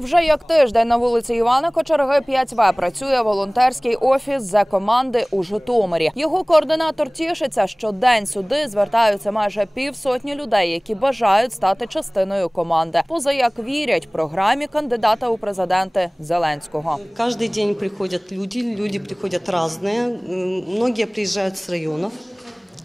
Вже як тиждень на вулиці Івана Кочерги 5В працює волонтерський офіс за команди у Житомирі. Його координатор тішиться, що день сюди звертаються майже півсотні людей, які бажають стати частиною команди. Поза як вірять програмі кандидата у президенти Зеленського. Каждый день приходят люди, люди приходят разные, М, многие приезжают с районов,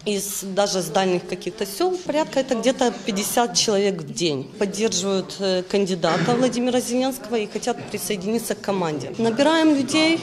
из, даже с дальних каких-то сел, порядка это где-то 50 человек в день. Поддерживают э, кандидата Владимира Зеленского и хотят присоединиться к команде. Набираем людей,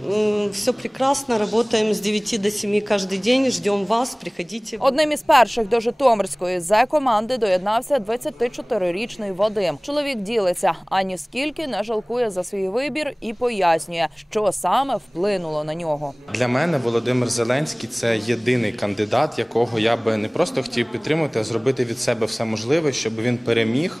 все прекрасно, работаем с 9 до 7 каждый день, ждем вас, приходите. Одним із перших до Житомирської зе команди доєднався 24-річний Вадим. Чоловік ділиться, ані скільки не жалкує за свій вибір і пояснює, що саме вплинуло на нього. Для мене Володимир Зеленський це єдиний кандидат, якого я би не просто хотів підтримати, а зробити від себе все можливе, щоб він переміг.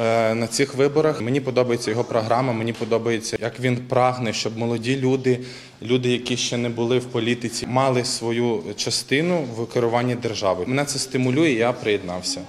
Е, На цих виборах мені подобається його програма. Мені подобається, як він прагне, щоб молоді люди, люди, які ще не були в політиці, мали свою частину в керуванні державою. Мене це стимулює. Я приєднався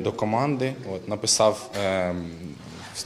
до команди. От написав е,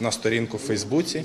на сторінку в Фейсбуці.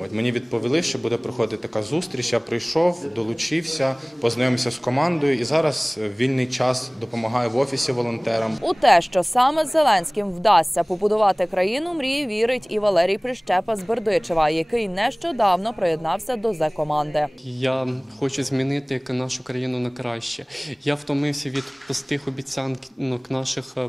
От мені відповіли, що буде проходити така зустріч. Я прийшов, долучився, познайомився з командою і зараз в вільний час допомагаю в офісі волонтерам. У те, що саме з Зеленським вдасться побудувати країну, мрії вірить і Валерій Прищепа з Бердичева, який нещодавно приєднався до зе команди. Я хочу змінити нашу країну на краще. Я втомився від пустих обіцянок наших е,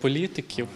політиків,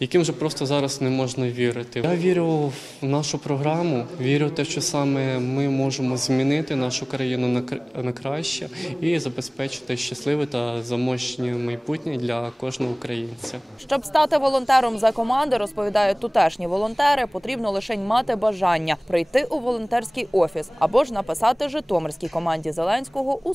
яким вже просто зараз не можна вірити. Я вірю в нашу програму, вірю в те, що саме ми можемо змінити нашу країну на кр- на краще і забезпечити щасливе та заможнє майбутнє для кожного українця. Щоб стати волонтером за команди, розповідають тутешні волонтери, потрібно лише мати бажання прийти у волонтерський офіс або ж написати Житомирській команді Зеленського у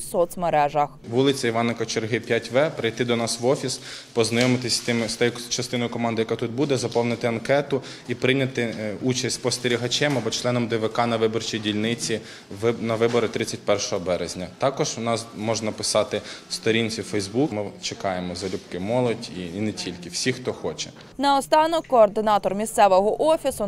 соцмережах. Вулиця Івана Кочерги 5В, прийти до нас в офіс, познайомитись з тими з тією частиною команди, яка тут буде, заповнити анкету і прийняти е, участь спостерігачем або членом ДВК на виборчій дільниці ви- на вибори 31 березня. Також у нас можна писати в сторінці Фейсбук. Ми чекаємо залюбки молодь і, і не тільки всі, хто хоче. Наостанок координатор місцевого офісу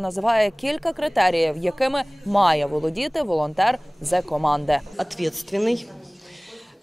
називає кілька критеріїв, якими має володіти волонтер зе команди. Ответственный,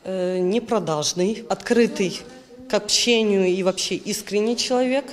э, непродажный, открытый к общению и вообще искренний человек.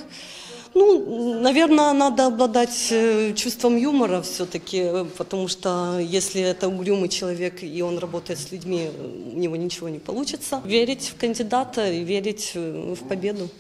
Ну, наверное, надо обладать э, чувством юмора все-таки, потому что если это угрюмый человек и он работает с людьми, э, у него ничего не получится. Верить в кандидата и верить э, в победу.